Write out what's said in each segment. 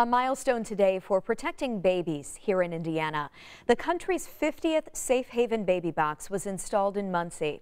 A milestone today for protecting babies here in Indiana. The country's 50th Safe Haven Baby Box was installed in Muncie.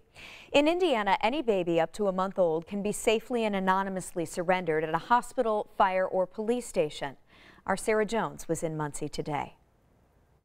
In Indiana, any baby up to a month old can be safely and anonymously surrendered at a hospital, fire, or police station. Our Sarah Jones was in Muncie today.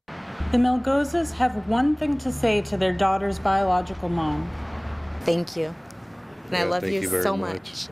The Melgozas have one thing to say to their daughter's biological mom. Thank you. And yeah, I love you, you so much.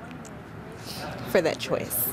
much for that choice.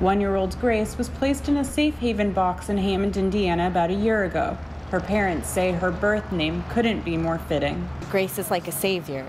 One year old Grace was placed in a safe haven box in Hammond, Indiana about a year ago. Her parents say her birth name couldn't be more fitting. Grace is like a savior,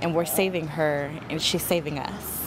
and we're saving her, and she's saving us.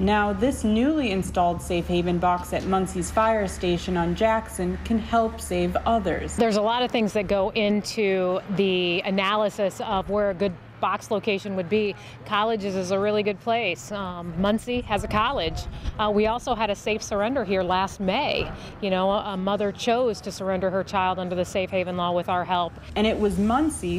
Now, this newly installed safe haven box at Muncie's fire station on Jackson can help save others. There's a lot of things that go into the analysis of where a good box location would be. Colleges is a really good place. Um, Muncie has a college. Uh, we also had a safe surrender here last May. You know, a, a mother chose to surrender her child under the safe haven law with our help. And it was Muncie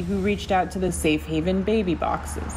who reached out to the safe haven baby boxes.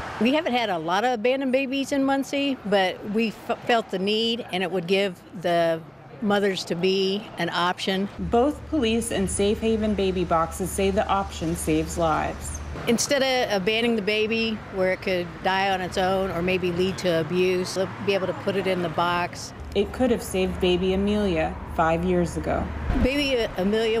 We haven't had a lot of abandoned babies in Muncie, but we felt the need and it would give the mothers to be an option. Both police and safe haven baby boxes say the option saves lives. Instead of abandoning the baby where it could die on its own or maybe lead to abuse, they'll be able to put it in the box. It could have saved baby Amelia five years ago. Baby Amelia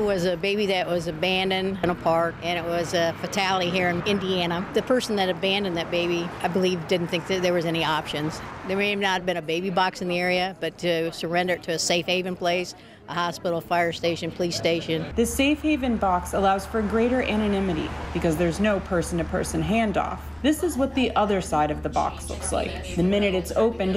was a baby that was abandoned in a park, and it was a fatality here in Indiana. The person that abandoned that baby, I believe, didn't think that there was any options. There may not have been a baby box in the area, but to surrender it to a safe haven place, a hospital, fire station, police station. The safe haven box allows for greater anonymity because there's no person to person handoff. This is what the other side of the box looks like. The minute it's opened,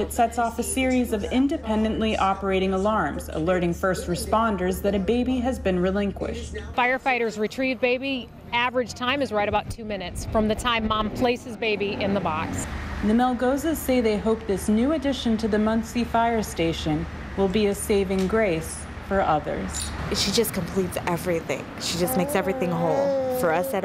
it sets off a series of independently operating alarms, alerting first responders that a baby has been relinquished. Firefighters retrieve baby. Average time is right about two minutes from the time mom places baby in the box. The Melgozas say they hope this new addition to the Muncie Fire Station will be a saving grace for others. She just completes everything. She just makes everything whole for us at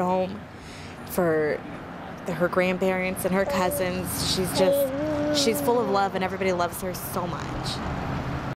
home, for her grandparents and her cousins. She's just, she's full of love and everybody loves her so much.